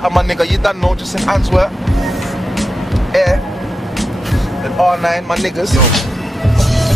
shatter, my nigga. You done know, just in Antwerp. Yeah. And R9, my niggas.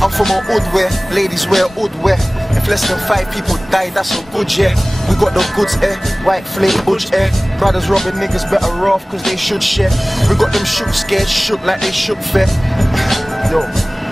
I'm from a hood where ladies wear hood wear. If less than five people die, that's a good yeah. We got the goods air, white flame, budge eh. air. Brothers robbing niggas better off cause they should share. We got them shook scared, shook like they shook fair. Yo.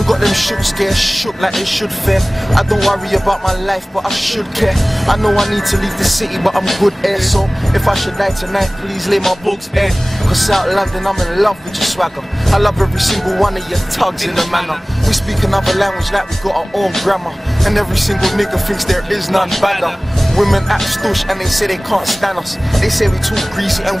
We got them shook scared, shook like they should fare. I don't worry about my life, but I should care. I know I need to leave the city, but I'm good air. So if I should die tonight, please lay my books bare. Cause out London, I'm in love with your swagger. I love every single one of your tugs in the manner. We speak another language like we got our own grammar. And every single nigga thinks there is none better. Women act stoosh and they say they can't stand us. They say we too greasy and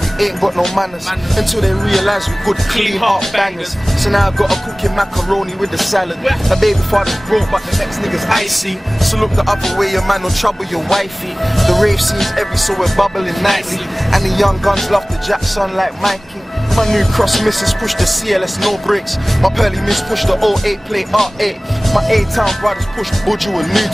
we ain't got no manners. Until they realize we good clean heart bangers. So now I've got a cooking macaroni with the salad. My baby father's broke, but the next nigga's icy. So look the other way, your man will trouble your wifey. The rave scene's every so we're bubbling nightly. And the young guns love the jack son like Mikey. My New Cross misses push the CLS no brakes. My pearly miss push the 08 plate R8. My A-Town brothers push Buju and new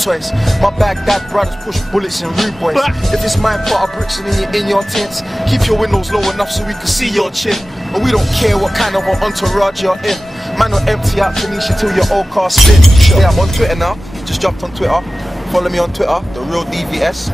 toys. My Baghdad brothers push bullets and rude boys. If it's my pot of bricks in your, in your tents, keep your windows low enough so we can see your chin. And we don't care what kind of an entourage you're in. Man will empty out Tanisha till your old car split. Yeah, I'm on Twitter now. Just jumped on Twitter. Follow me on Twitter, the real DVS.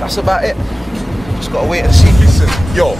That's about it. Just gotta wait and see. Listen, yo,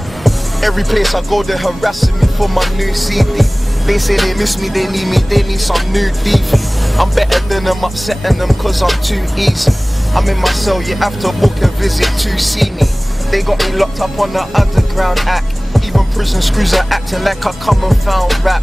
every place I go, they're harassing me for my new CD. They say they miss me, they need me, they need some new DV. I'm better than them, upsetting them cause I'm too easy. I'm in my cell, you have to book a visit to see me. They got me locked up on the underground act. Even prison screws are acting like I come and found rap.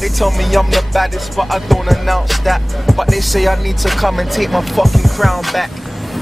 They tell me I'm the baddest, but I don't announce that. But they say I need to come and take my fucking crown back.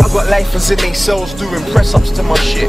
I got lifers in their cells doing press ups to my shit.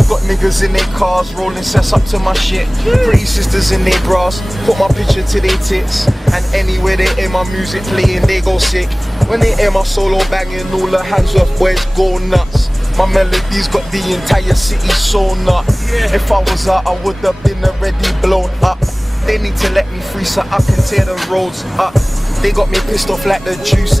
Got niggas in their cars rolling sets up to my shit. Pretty sisters in their bras, put my picture to their tits. And anywhere they hear my music playing, they go sick. When they hear my solo banging, all the hands off boys go nuts. My melodies got the entire city so nut. If I was out, I would have been already blown up. They need to let me free so I can tear the roads up. They got me pissed off like the juice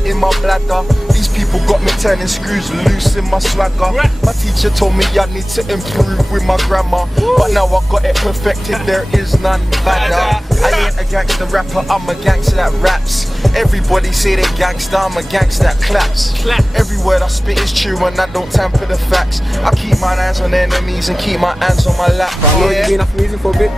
in my bladder. These people got me turning screws loose in my swagger. My teacher told me I need to improve with my grammar. But now I got it perfected, there is none badder. I ain't a gangster rapper, I'm a gangster that raps. Everybody say they gangster, I'm a gangster that claps. Every word I spit is true and I don't tamper the facts. I keep my hands on enemies and keep my hands on my lap. You been off music for a bit?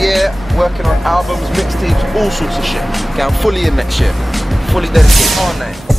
Yeah, working on albums, mixtapes, all sorts of shit. Okay, I'm fully in next year. Fully dedicated all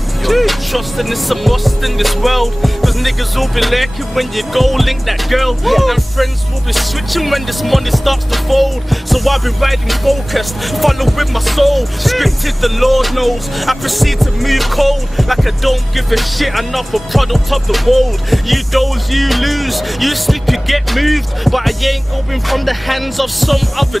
night. Trusting is a must in this world. Cause niggas will be lurking when you go link that girl. And friends will be switching when this money starts to fold. So I've been riding focused, follow with my soul. Scripted, the Lord knows. I proceed to move cold like I don't give a shit. Enough a product of the world. You doze, you lose. You sleep, you get moved. But I ain't going from the hands of some other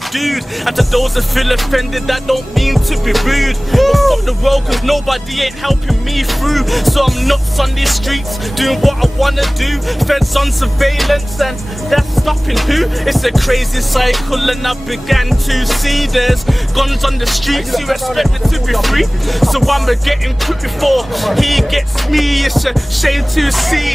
dude. And to those that feel offended, that don't mean to be rude. But fuck the world, cause nobody ain't helping me through. So I'm nuts on these streets, doing what I wanna do. Feds on surveillance, and that's stopping who? It's a crazy cycle, and I began to see there's guns on the streets. You expect me to be free, so I'm getting quick before he gets me. It's a shame to see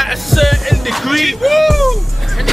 at a certain degree. Woo!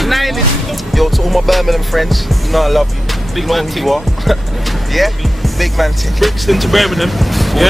90s. Yo, to all my Birmingham friends, you know I love you. Big you know man who you are. yeah? Big man team. Brixton to Birmingham.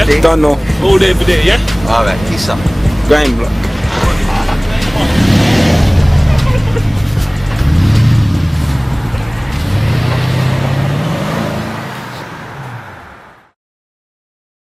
day. Yeah? Don't know. All day every day, yeah? Alright, peace out. Grime Blog.